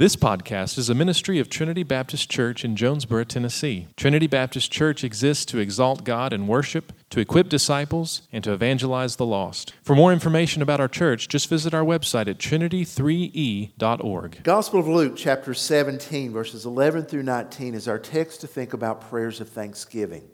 This podcast is a ministry of Trinity Baptist Church in Jonesborough, Tennessee. Trinity Baptist Church exists to exalt God in worship, to equip disciples, and to evangelize the lost. For more information about our church, just visit our website at trinity3e.org. Gospel of Luke, chapter 17, verses 11 through 19, is our text to think about prayers of thanksgiving.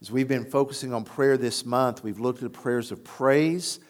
As we've been focusing on prayer this month, we've looked at prayers of praise,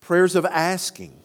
prayers of asking.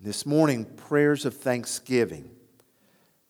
This morning, prayers of thanksgiving.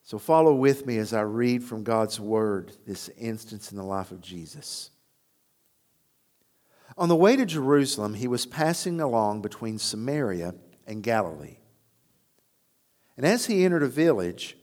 So follow with me as I read from God's Word this instance in the life of Jesus. On the way to Jerusalem, he was passing along between Samaria and Galilee. And as he entered a village,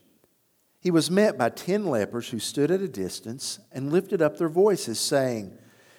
he was met by ten lepers who stood at a distance and lifted up their voices, saying,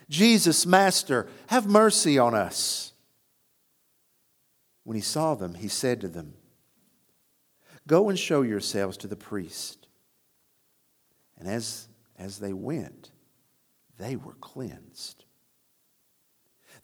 Jesus, Master, have mercy on us. When he saw them, he said to them, Go and show yourselves to the priest. And as, as they went, they were cleansed.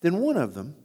Then one of them,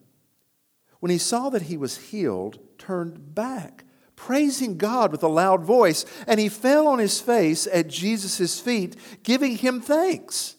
when he saw that he was healed, turned back, praising God with a loud voice, and he fell on his face at Jesus' feet, giving him thanks.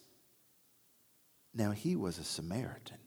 Now he was a Samaritan.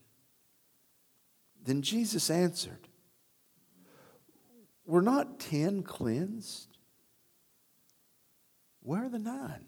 Then Jesus answered, were not ten cleansed? Where are the nine?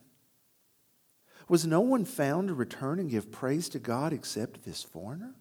Was no one found to return and give praise to God except this foreigner?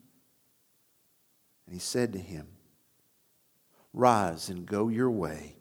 And he said to him, Rise and go your way.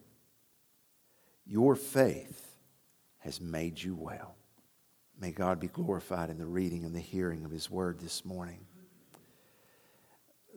Your faith has made you well. May God be glorified in the reading and the hearing of his word this morning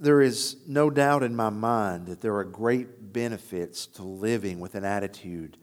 there is no doubt in my mind that there are great benefits to living with an attitude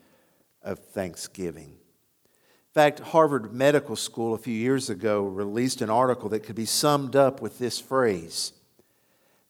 of thanksgiving. In fact, Harvard Medical School a few years ago released an article that could be summed up with this phrase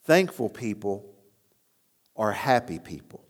Thankful people are happy people.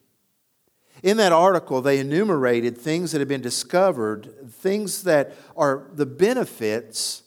In that article, they enumerated things that have been discovered, things that are the benefits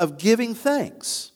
of giving thanks.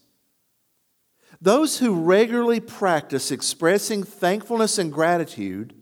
Those who regularly practice expressing thankfulness and gratitude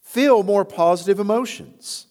feel more positive emotions,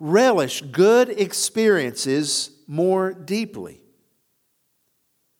relish good experiences more deeply,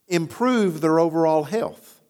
improve their overall health,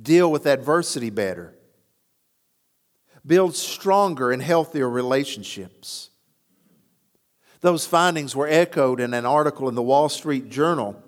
deal with adversity better, build stronger and healthier relationships. Those findings were echoed in an article in the Wall Street Journal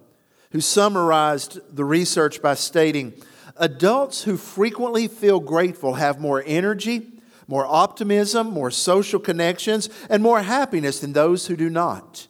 who summarized the research by stating adults who frequently feel grateful have more energy, more optimism, more social connections, and more happiness than those who do not.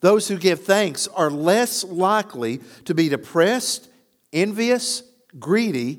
Those who give thanks are less likely to be depressed, envious, greedy,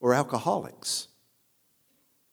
or alcoholics.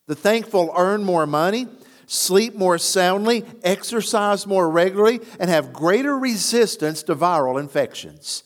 The thankful earn more money sleep more soundly, exercise more regularly, and have greater resistance to viral infections.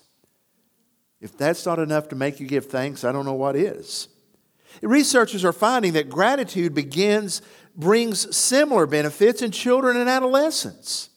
If that's not enough to make you give thanks, I don't know what is. Researchers are finding that gratitude begins brings similar benefits in children and adolescents.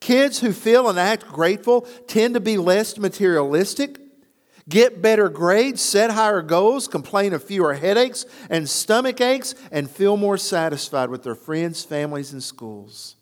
Kids who feel and act grateful tend to be less materialistic, get better grades, set higher goals, complain of fewer headaches and stomach aches, and feel more satisfied with their friends, families, and schools.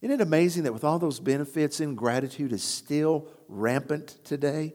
Isn't it amazing that with all those benefits, ingratitude is still rampant today?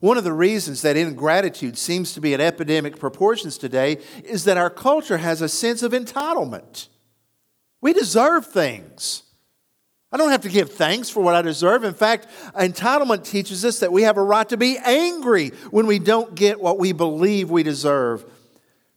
One of the reasons that ingratitude seems to be at epidemic proportions today is that our culture has a sense of entitlement. We deserve things. I don't have to give thanks for what I deserve. In fact, entitlement teaches us that we have a right to be angry when we don't get what we believe we deserve.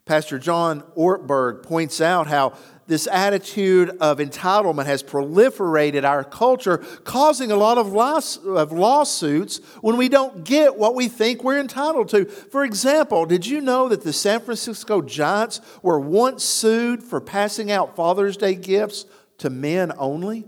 Pastor John Ortberg points out how this attitude of entitlement has proliferated our culture, causing a lot of, lawsuits when we don't get what we think we're entitled to. For example, did you know that the San Francisco Giants were once sued for passing out Father's Day gifts to men only?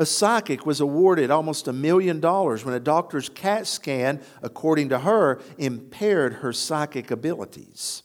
A psychic was awarded almost a million dollars when a doctor's CAT scan, according to her, impaired her psychic abilities.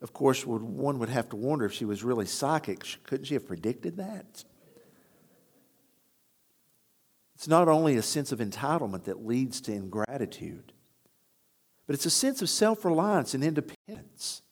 Of course, one would have to wonder if she was really psychic. Couldn't she have predicted that? It's not only a sense of entitlement that leads to ingratitude, but it's a sense of self reliance and independence.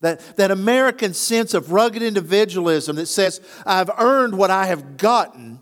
That, that American sense of rugged individualism that says, I've earned what I have gotten.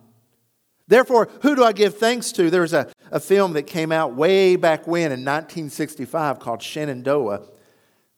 Therefore, who do I give thanks to? There's a, a film that came out way back when in 1965 called Shenandoah,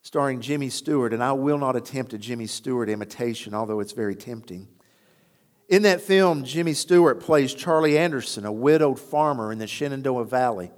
starring Jimmy Stewart, and I will not attempt a Jimmy Stewart imitation, although it's very tempting. In that film, Jimmy Stewart plays Charlie Anderson, a widowed farmer in the Shenandoah Valley.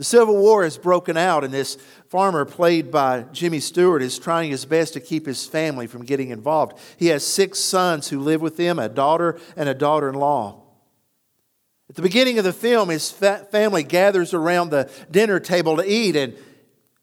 The Civil War has broken out, and this farmer, played by Jimmy Stewart, is trying his best to keep his family from getting involved. He has six sons who live with him, a daughter and a daughter in law. At the beginning of the film, his family gathers around the dinner table to eat, and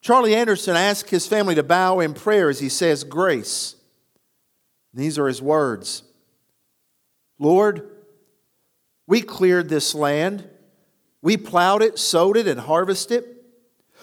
Charlie Anderson asks his family to bow in prayer as he says grace. These are his words Lord, we cleared this land. We plowed it, sowed it, and harvested it.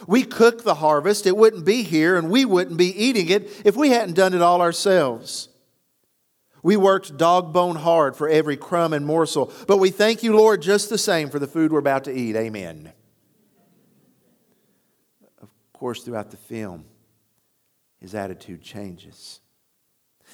We cooked the harvest. It wouldn't be here, and we wouldn't be eating it if we hadn't done it all ourselves. We worked dog bone hard for every crumb and morsel, but we thank you, Lord, just the same for the food we're about to eat. Amen. Of course, throughout the film, his attitude changes.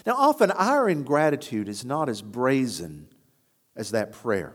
Now, often our ingratitude is not as brazen as that prayer.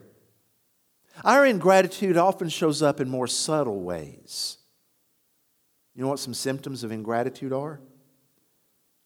Our ingratitude often shows up in more subtle ways. You know what some symptoms of ingratitude are?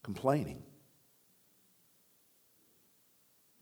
Complaining,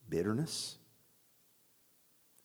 bitterness.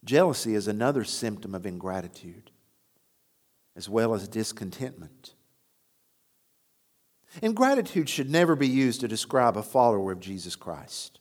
Jealousy is another symptom of ingratitude, as well as discontentment. Ingratitude should never be used to describe a follower of Jesus Christ.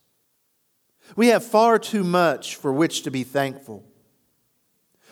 We have far too much for which to be thankful.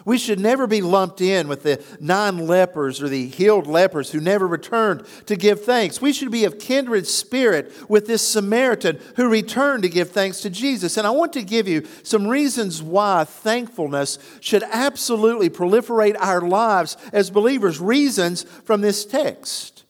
We should never be lumped in with the nine lepers or the healed lepers who never returned to give thanks. We should be of kindred spirit with this Samaritan who returned to give thanks to Jesus. And I want to give you some reasons why thankfulness should absolutely proliferate our lives as believers, reasons from this text.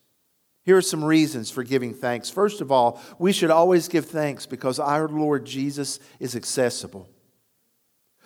Here are some reasons for giving thanks. First of all, we should always give thanks because our Lord Jesus is accessible.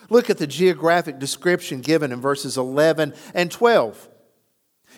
Look at the geographic description given in verses 11 and 12.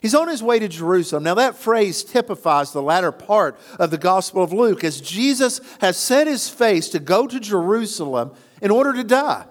He's on his way to Jerusalem. Now, that phrase typifies the latter part of the Gospel of Luke as Jesus has set his face to go to Jerusalem in order to die.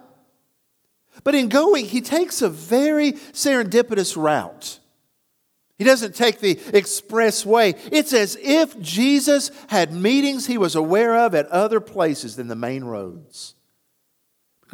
But in going, he takes a very serendipitous route. He doesn't take the express way. It's as if Jesus had meetings he was aware of at other places than the main roads.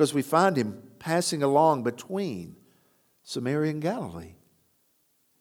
Because we find him passing along between Samaria and Galilee.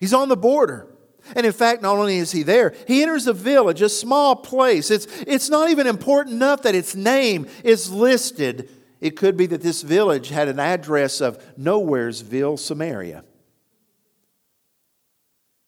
He's on the border. And in fact, not only is he there, he enters a village, a small place. It's, it's not even important enough that its name is listed. It could be that this village had an address of Nowheresville, Samaria.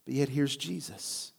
But yet here's Jesus.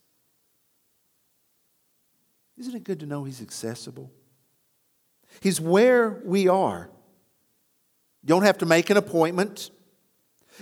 Isn't it good to know He's accessible? He's where we are. You don't have to make an appointment.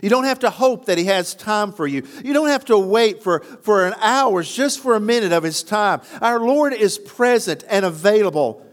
You don't have to hope that He has time for you. You don't have to wait for, for an hour, just for a minute of His time. Our Lord is present and available.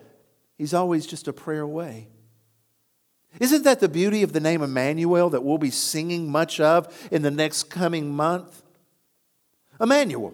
He's always just a prayer away. Isn't that the beauty of the name Emmanuel that we'll be singing much of in the next coming month? Emmanuel,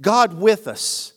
God with us.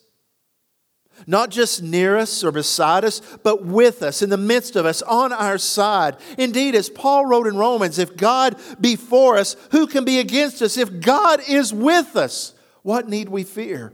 Not just near us or beside us, but with us, in the midst of us, on our side. Indeed, as Paul wrote in Romans, if God be for us, who can be against us? If God is with us, what need we fear?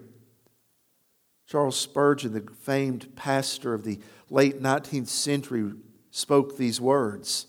Charles Spurgeon, the famed pastor of the late 19th century, spoke these words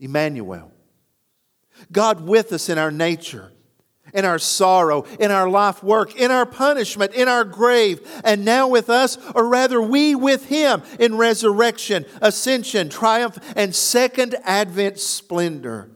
Emmanuel, God with us in our nature in our sorrow, in our life work, in our punishment, in our grave, and now with us, or rather we with him in resurrection, ascension, triumph, and second advent splendor.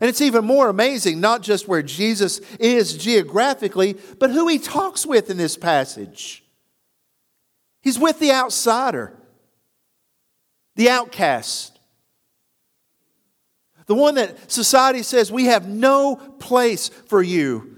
And it's even more amazing, not just where Jesus is geographically, but who he talks with in this passage. He's with the outsider, the outcast, the one that society says, we have no place for you.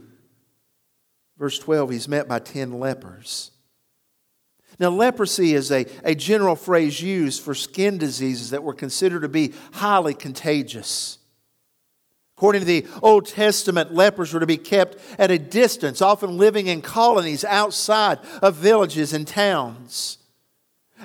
Verse 12, he's met by 10 lepers. Now, leprosy is a, a general phrase used for skin diseases that were considered to be highly contagious. According to the Old Testament, lepers were to be kept at a distance, often living in colonies outside of villages and towns.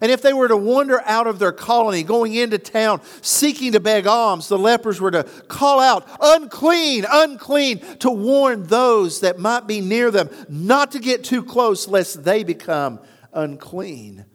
And if they were to wander out of their colony, going into town, seeking to beg alms, the lepers were to call out, unclean, unclean, to warn those that might be near them not to get too close lest they become unclean.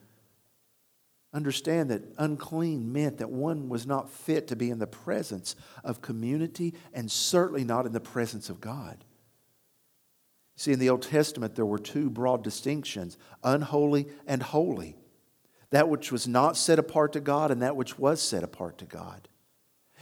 Understand that unclean meant that one was not fit to be in the presence of community and certainly not in the presence of God. See, in the Old Testament, there were two broad distinctions unholy and holy that which was not set apart to God and that which was set apart to God.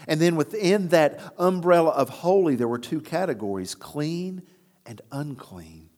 And then within that umbrella of holy, there were two categories clean and unclean.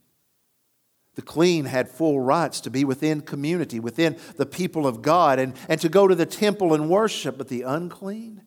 The clean had full rights to be within community, within the people of God, and, and to go to the temple and worship. But the unclean,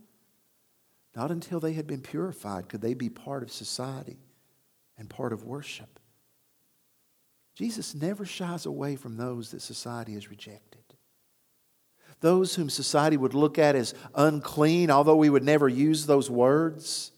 not until they had been purified could they be part of society and part of worship. Jesus never shies away from those that society has rejected. Those whom society would look at as unclean, although we would never use those words,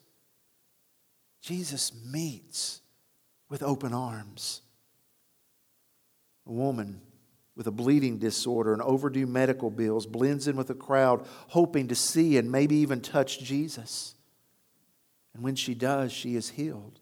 Jesus meets with open arms. A woman with a bleeding disorder and overdue medical bills blends in with a crowd, hoping to see and maybe even touch Jesus. And when she does, she is healed.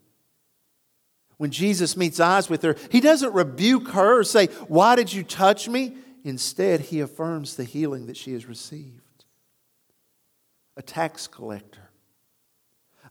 When Jesus meets eyes with her, he doesn't rebuke her or say, Why did you touch me? Instead, he affirms the healing that she has received. A tax collector,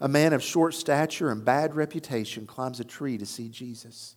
a man of short stature and bad reputation, climbs a tree to see Jesus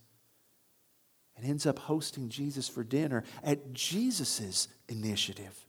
and ends up hosting Jesus for dinner at Jesus' initiative.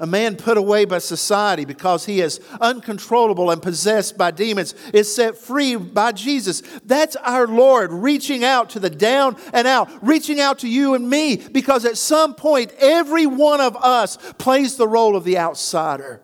A man put away by society because he is uncontrollable and possessed by demons is set free by Jesus. That's our Lord reaching out to the down and out, reaching out to you and me because at some point every one of us plays the role of the outsider,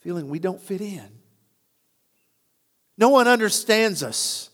feeling we don't fit in. No one understands us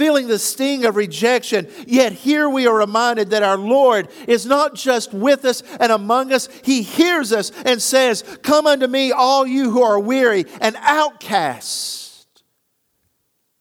feeling the sting of rejection. Yet here we are reminded that our Lord is not just with us and among us, He hears us and says, Come unto me, all you who are weary and outcast,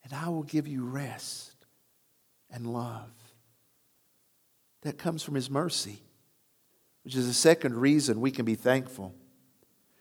and I will give you rest and love. That comes from His mercy, which is the second reason we can be thankful.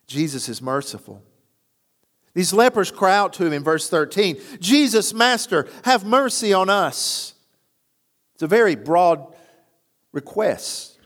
Jesus is merciful. These lepers cry out to him in verse 13 Jesus, Master, have mercy on us. It's a very broad request.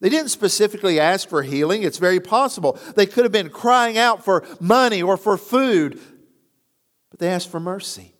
They didn't specifically ask for healing. It's very possible. They could have been crying out for money or for food, but they asked for mercy.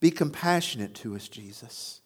Be compassionate to us, Jesus.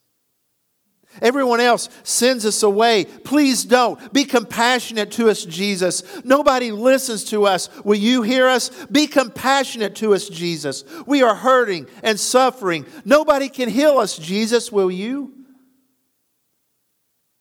Everyone else sends us away. Please don't. Be compassionate to us, Jesus. Nobody listens to us. Will you hear us? Be compassionate to us, Jesus. We are hurting and suffering. Nobody can heal us, Jesus. Will you?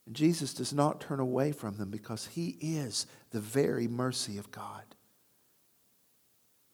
And Jesus does not turn away from them because he is the very mercy of God.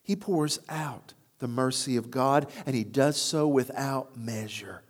He pours out the mercy of God, and he does so without measure.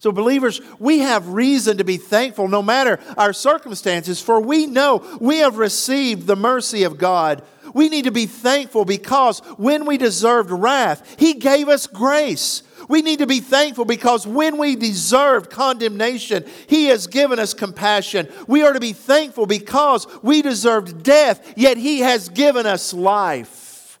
So, believers, we have reason to be thankful no matter our circumstances, for we know we have received the mercy of God. We need to be thankful because when we deserved wrath, He gave us grace. We need to be thankful because when we deserved condemnation, He has given us compassion. We are to be thankful because we deserved death, yet He has given us life.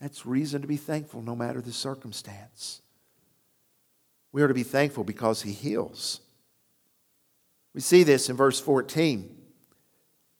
That's reason to be thankful no matter the circumstance. We are to be thankful because he heals. We see this in verse 14.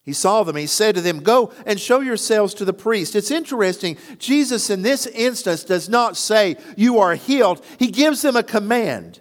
He saw them. He said to them, Go and show yourselves to the priest. It's interesting. Jesus, in this instance, does not say, You are healed. He gives them a command.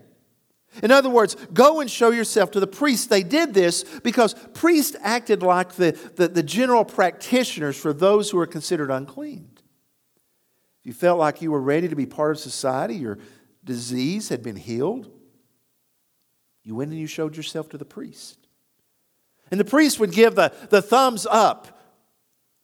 In other words, go and show yourself to the priest. They did this because priests acted like the, the, the general practitioners for those who are considered unclean. If you felt like you were ready to be part of society, your disease had been healed, you went and you showed yourself to the priest. And the priest would give the, the thumbs up.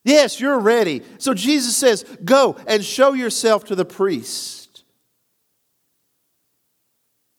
Yes, you're ready. So Jesus says, Go and show yourself to the priest.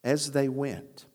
As they went,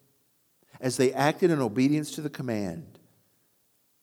as they acted in obedience to the command,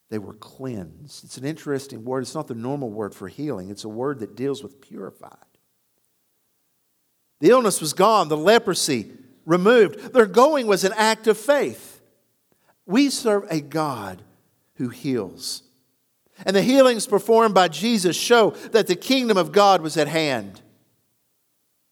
they were cleansed. It's an interesting word. It's not the normal word for healing, it's a word that deals with purified. The illness was gone, the leprosy removed. Their going was an act of faith. We serve a God who heals. And the healings performed by Jesus show that the kingdom of God was at hand.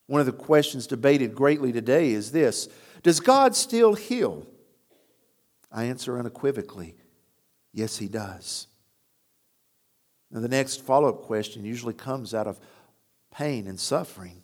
One of the questions debated greatly today is this Does God still heal? I answer unequivocally yes, He does. Now, the next follow up question usually comes out of pain and suffering.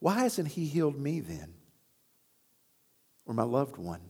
Why hasn't He healed me then? Or my loved one?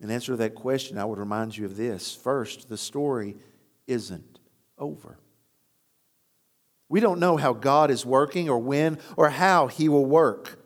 In answer to that question, I would remind you of this. First, the story isn't over. We don't know how God is working or when or how He will work.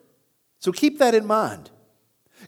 So keep that in mind.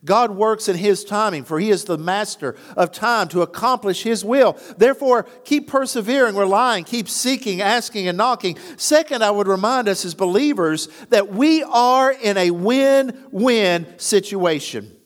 God works in His timing, for He is the master of time to accomplish His will. Therefore, keep persevering, relying, keep seeking, asking, and knocking. Second, I would remind us as believers that we are in a win win situation.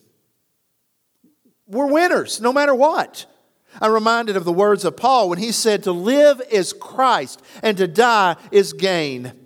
We're winners no matter what. I'm reminded of the words of Paul when he said, To live is Christ, and to die is gain.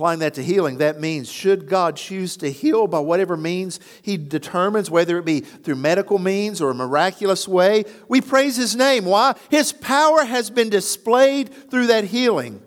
Applying that to healing, that means should God choose to heal by whatever means He determines, whether it be through medical means or a miraculous way, we praise His name. Why? His power has been displayed through that healing.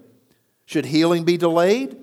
Should healing be delayed?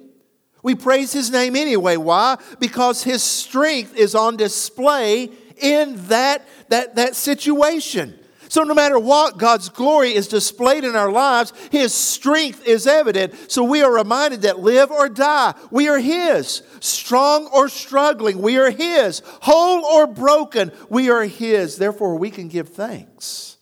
We praise His name anyway. Why? Because His strength is on display in that, that, that situation. So, no matter what, God's glory is displayed in our lives. His strength is evident. So, we are reminded that live or die, we are His. Strong or struggling, we are His. Whole or broken, we are His. Therefore, we can give thanks.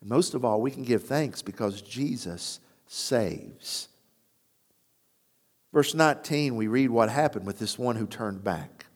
And most of all, we can give thanks because Jesus saves. Verse 19, we read what happened with this one who turned back.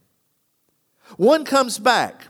One comes back.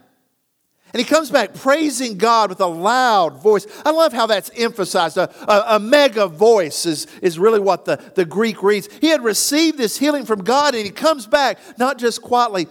And he comes back praising God with a loud voice. I love how that's emphasized. A, a, a, mega voice is, is really what the, the Greek reads. He had received this healing from God, and he comes back, not just quietly,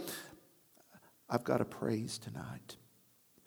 I've got to praise tonight.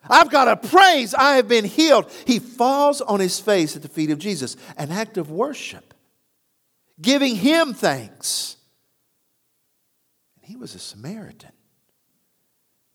I've got to praise. I have been healed. He falls on his face at the feet of Jesus, an act of worship, giving him thanks. And he was a Samaritan.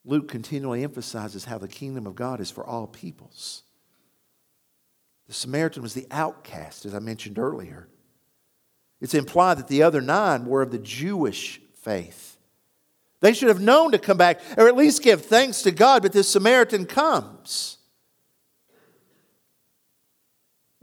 Luke continually emphasizes how the kingdom of God is for all peoples. The Samaritan was the outcast, as I mentioned earlier. It's implied that the other nine were of the Jewish faith. They should have known to come back or at least give thanks to God, but this Samaritan comes.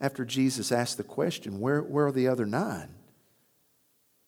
After Jesus asked the question, Where, where are the other nine?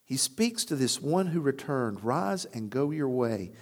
He speaks to this one who returned Rise and go your way.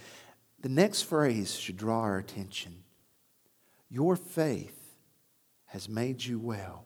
The next phrase should draw our attention. Your faith has made you well.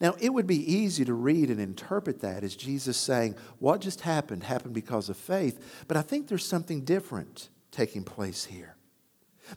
Now, it would be easy to read and interpret that as Jesus saying, What just happened happened because of faith. But I think there's something different taking place here.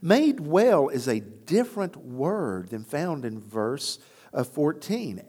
Made well is a different word than found in verse uh, 14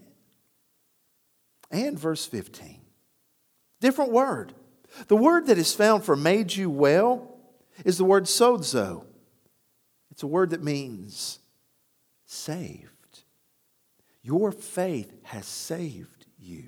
and verse 15. Different word. The word that is found for made you well is the word sozo. It's a word that means saved. Your faith has saved you.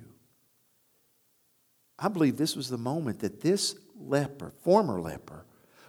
I believe this was the moment that this leper, former leper,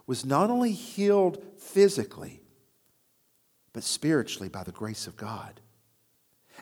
was not only healed physically, but spiritually by the grace of God.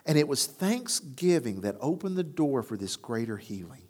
And it was thanksgiving that opened the door for this greater healing.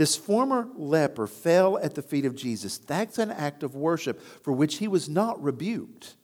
This former leper fell at the feet of Jesus. That's an act of worship for which he was not rebuked.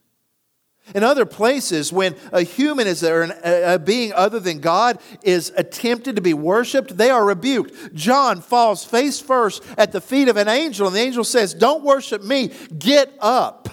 In other places, when a human is or a being other than God is attempted to be worshiped, they are rebuked. John falls face first at the feet of an angel, and the angel says, Don't worship me, get up.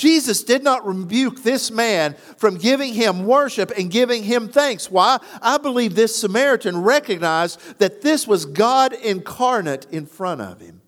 Jesus did not rebuke this man from giving him worship and giving him thanks. Why? I believe this Samaritan recognized that this was God incarnate in front of him.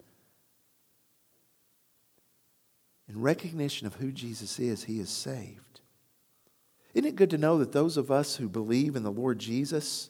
In recognition of who Jesus is, he is saved. Isn't it good to know that those of us who believe in the Lord Jesus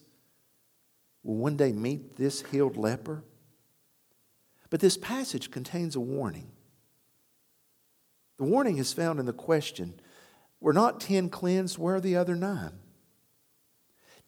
will one day meet this healed leper? But this passage contains a warning. The warning is found in the question Were not ten cleansed? Where are the other nine?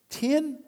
Ten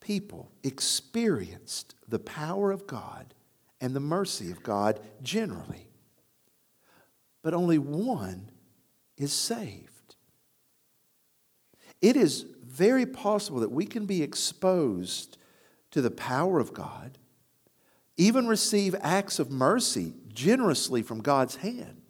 people experienced the power of God and the mercy of God generally, but only one is saved. It is very possible that we can be exposed to the power of God, even receive acts of mercy generously from God's hand,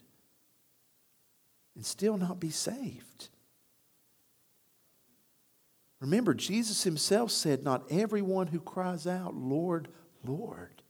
and still not be saved. Remember, Jesus himself said, Not everyone who cries out, Lord, Lord,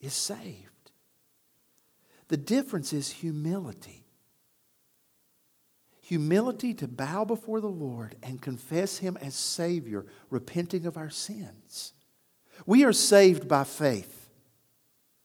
is saved. The difference is humility. Humility to bow before the Lord and confess Him as Savior, repenting of our sins. We are saved by faith,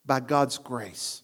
by God's grace.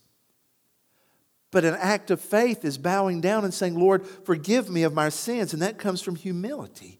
But an act of faith is bowing down and saying, Lord, forgive me of my sins. And that comes from humility.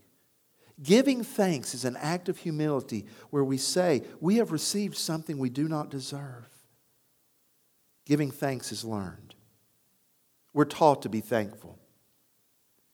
Giving thanks is an act of humility where we say, We have received something we do not deserve. Giving thanks is learned. We're taught to be thankful.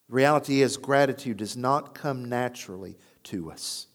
The reality is, gratitude does not come naturally to us.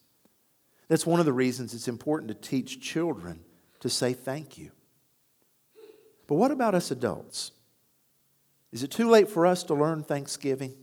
That's one of the reasons it's important to teach children to say thank you. But what about us adults? Is it too late for us to learn thanksgiving?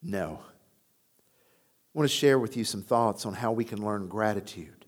No. I want to share with you some thoughts on how we can learn gratitude.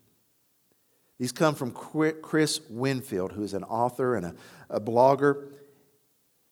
These come from Chris Winfield, who is an author and a, a blogger.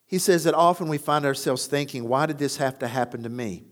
He says that often we find ourselves thinking, why did this have to happen to me?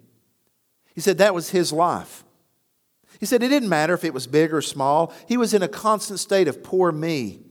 He said that was his life. He said it didn't matter if it was big or small, he was in a constant state of poor me.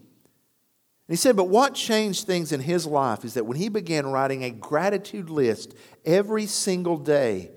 He said, but what changed things in his life is that when he began writing a gratitude list every single day,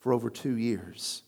for over two years.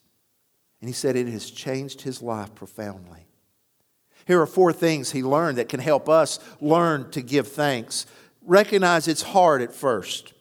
And he said it has changed his life profoundly. Here are four things he learned that can help us learn to give thanks. Recognize it's hard at first.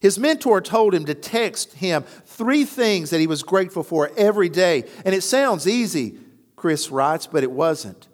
His mentor told him to text him three things that he was grateful for every day. And it sounds easy, Chris writes, but it wasn't.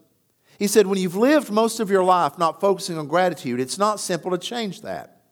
He said, when you've lived most of your life not focusing on gratitude, it's not simple to change that.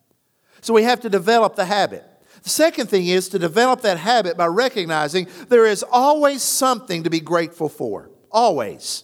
So we have to develop the habit. The second thing is to develop that habit by recognizing there is always something to be grateful for. Always.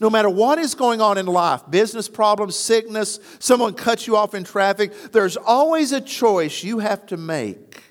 No matter what is going on in life business problems, sickness, someone cuts you off in traffic there's always a choice you have to make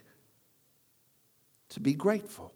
to be grateful.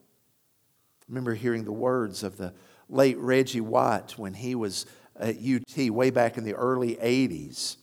I remember hearing the words of the late Reggie White when he was at UT way back in the early 80s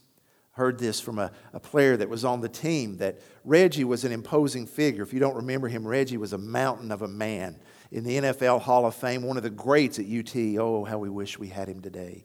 heard this from a, a player that was on the team that Reggie was an imposing figure. If you don't remember him, Reggie was a mountain of a man in the NFL Hall of Fame, one of the greats at UT. Oh, how we wish we had him today.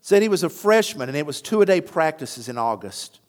Said he was a freshman, and it was two a day practices in August.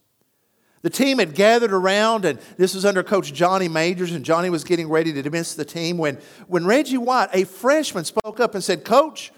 The team had gathered around, and this was under Coach Johnny Majors, and Johnny was getting ready to dismiss the team when, when Reggie White, a freshman, spoke up and said, Coach,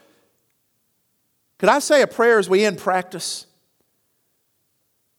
could I say a prayer as we end practice?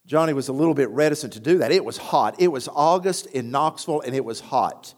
Johnny was a little bit reticent to do that. It was hot. It was August in Knoxville and it was hot.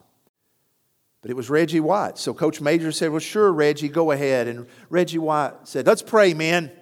But it was Reggie White. So Coach Major said, Well, sure, Reggie, go ahead. And Reggie White said, Let's pray, man.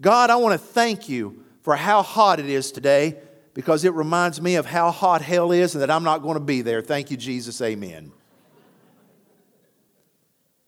God, I want to thank you for how hot it is today because it reminds me of how hot hell is and that I'm not going to be there. Thank you, Jesus. Amen.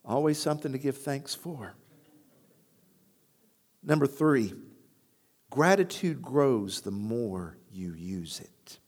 Always something to give thanks for. Number three, gratitude grows the more you use it.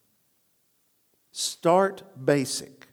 Start basic.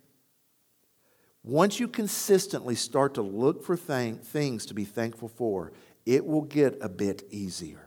Once you consistently start to look for thing, things to be thankful for, it will get a bit easier.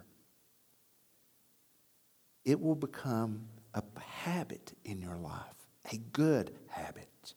It will become a habit in your life, a good habit.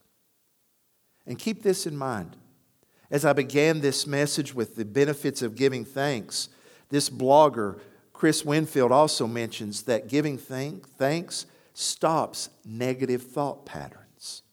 And keep this in mind. As I began this message with the benefits of giving thanks, this blogger, Chris Winfield, also mentions that giving thanks stops negative thought patterns.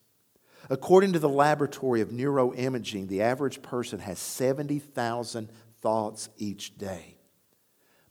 According to the Laboratory of Neuroimaging, the average person has 70,000 thoughts each day.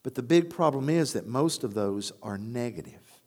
But the big problem is that most of those are negative.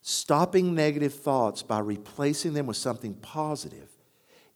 Stopping negative thoughts by replacing them with something positive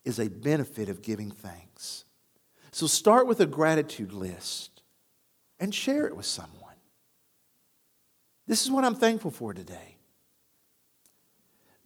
is a benefit of giving thanks. So start with a gratitude list. and share it with someone. This is what I'm thankful for today.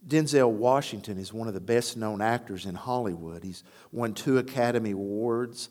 Denzel Washington is one of the best known actors in Hollywood. He's won two Academy Awards.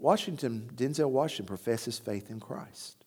Washington, Denzel Washington professes faith in Christ.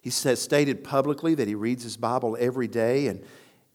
He says, stated publicly that he reads his Bible every day and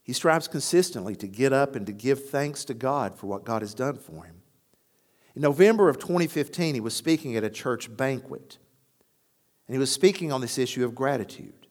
he strives consistently to get up and to give thanks to God for what God has done for him. In November of 2015, he was speaking at a church banquet, and he was speaking on this issue of gratitude.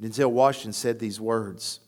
Denzel Washington said these words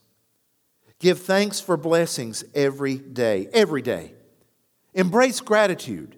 Give thanks for blessings every day, every day. Embrace gratitude,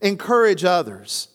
encourage others.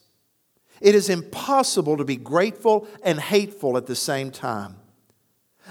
It is impossible to be grateful and hateful at the same time.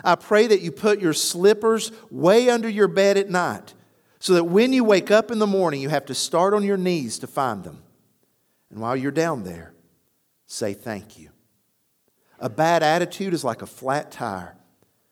I pray that you put your slippers way under your bed at night so that when you wake up in the morning, you have to start on your knees to find them. And while you're down there, say thank you. A bad attitude is like a flat tire.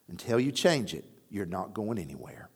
Until you change it, you're not going anywhere.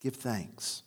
Give thanks.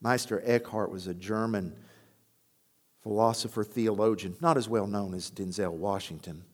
Meister Eckhart was a German philosopher, theologian, not as well known as Denzel Washington.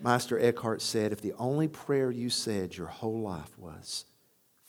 Meister Eckhart said, if the only prayer you said your whole life was,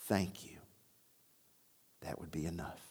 thank you, that would be enough.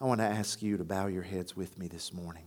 I want to ask you to bow your heads with me this morning.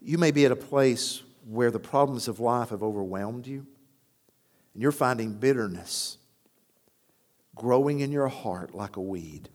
You may be at a place where the problems of life have overwhelmed you, and you're finding bitterness growing in your heart like a weed.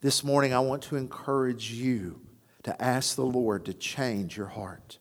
This morning, I want to encourage you to ask the Lord to change your heart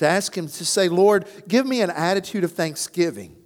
to ask Him to say, Lord, give me an attitude of thanksgiving.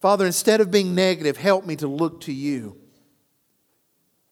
Father, instead of being negative, help me to look to you.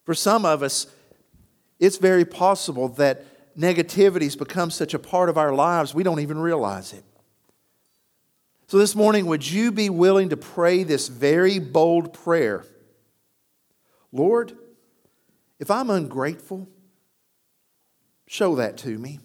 For some of us, it's very possible that negativity has become such a part of our lives we don't even realize it. So, this morning, would you be willing to pray this very bold prayer? Lord, if I'm ungrateful, show that to me.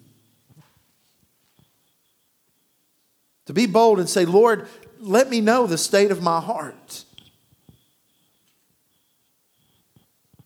To be bold and say, Lord, let me know the state of my heart.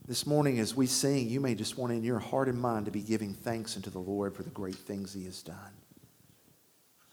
This morning, as we sing, you may just want in your heart and mind to be giving thanks unto the Lord for the great things He has done.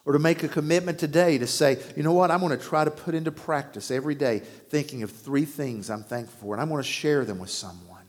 Or to make a commitment today to say, you know what, I'm going to try to put into practice every day thinking of three things I'm thankful for, and I'm going to share them with someone.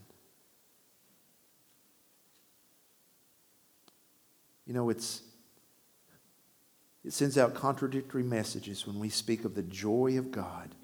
You know, it's it sends out contradictory messages when we speak of the joy of God,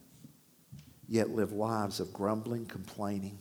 yet live lives of grumbling, complaining,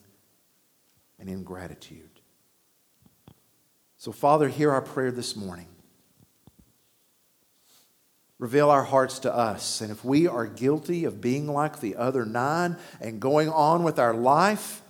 and ingratitude. So, Father, hear our prayer this morning. Reveal our hearts to us. And if we are guilty of being like the other nine and going on with our life,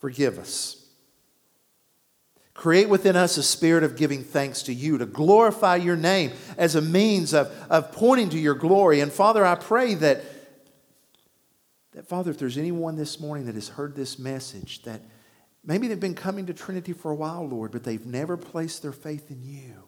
forgive us. Create within us a spirit of giving thanks to you, to glorify your name as a means of, of pointing to your glory. And Father, I pray that, that, Father, if there's anyone this morning that has heard this message, that maybe they've been coming to Trinity for a while, Lord, but they've never placed their faith in you,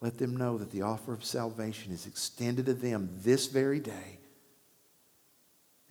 let them know that the offer of salvation is extended to them this very day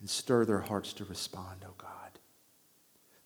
and stir their hearts to respond, oh God.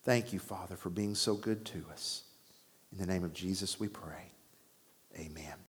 Thank you, Father, for being so good to us. In the name of Jesus, we pray. Amen.